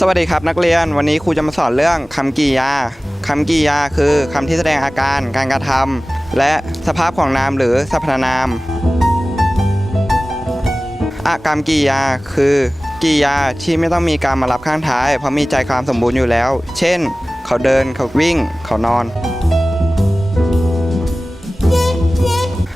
สวัสดีครับนักเรียนวันนี้ครูจะมาสอนเรื่องคำกริยาคำกริยาคือคำที่แสดงอาการการกระทำและสภาพของนามหรือสรรพนามอากรรมกริยาคือกริยาที่ไม่ต้องมีการมารับข้างท้าย เพราะมีใจความสมบูรณ์อยู่แล้ว เช่น เขาเดินเขาวิ่ง เขานอน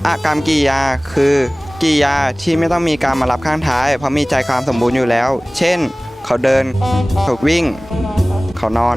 อากรรมกริยาคือกริยาที่ไม่ต้องมีการมารับข้างท้าย เพราะมีใจความสมบูรณ์อยู่แล้ว เช่น เขาเดิน เขาวิ่ง เขานอน